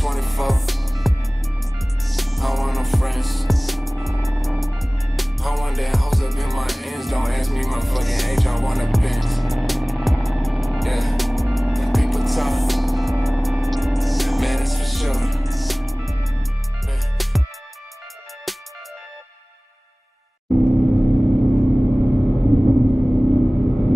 Twenty-four. I want no friends.